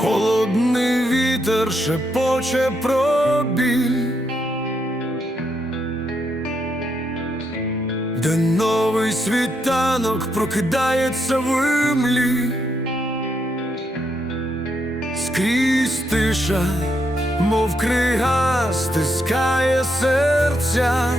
Холодний вітер шепоче про біль, де новий світанок прокидається в імлі, скрізь тиша, мов крига, стискає серця,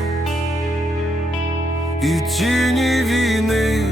і тіні війни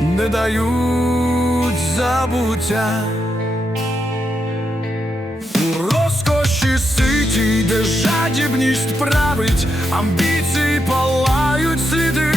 не дають забуття. У розкоші ситі, де жадібність править, амбіції палають сліди.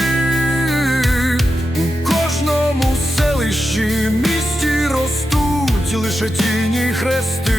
У кожному селищі, місті ростуть лише тіні хрести.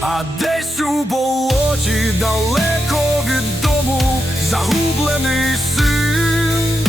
А десь у болоті далеко від дому загублений син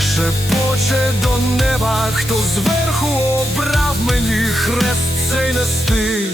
шепоче хто зверху обрав мені хрест цей нести.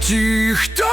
Ті, хто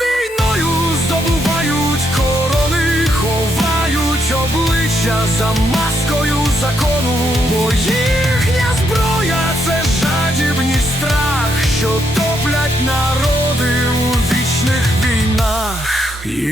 війною здобувають корони, ховають обличчя за маскою закону, бо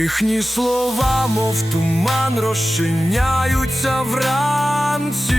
Їхні слова, мов туман, розчиняються вранці,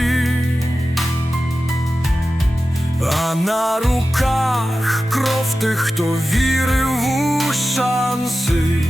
а на руках кров тих, хто вірив у шанси.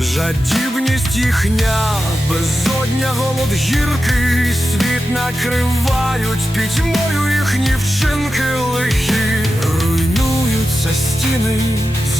Жадібність їхня, безодня голод гіркий, світ накривають пітьмою їхні вчинки лихі, руйнуються стіни,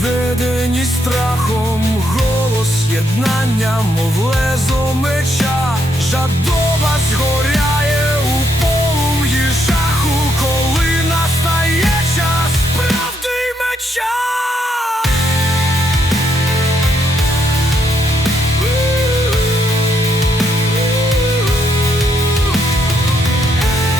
зведені страхом, голос єднання, мов лезо меча, жадоба згоряє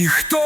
Ті, хто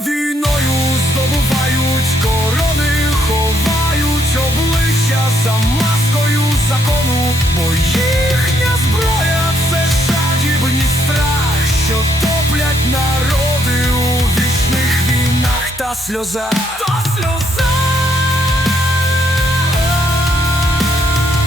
війною здобувають корони, ховають обличчя за маскою закону, бо їхня зброя це жадібність страх, що топлять народи у вічних війнах та сльоза. Та сльоза.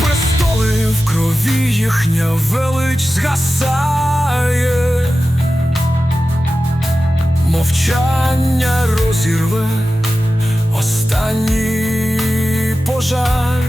Престоли в крові їхня велич згасає. Мовчання розірве останній пожар,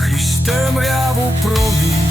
крізь темряву промінь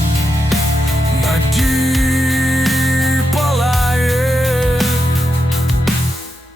надій палає,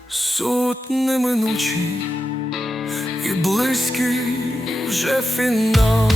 суд неминучий і близький вже фінал.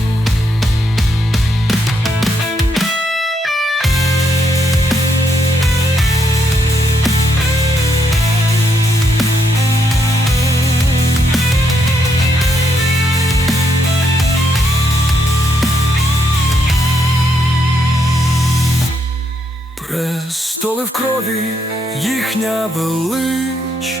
Престоли в крові, їхня велич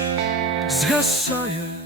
згасає.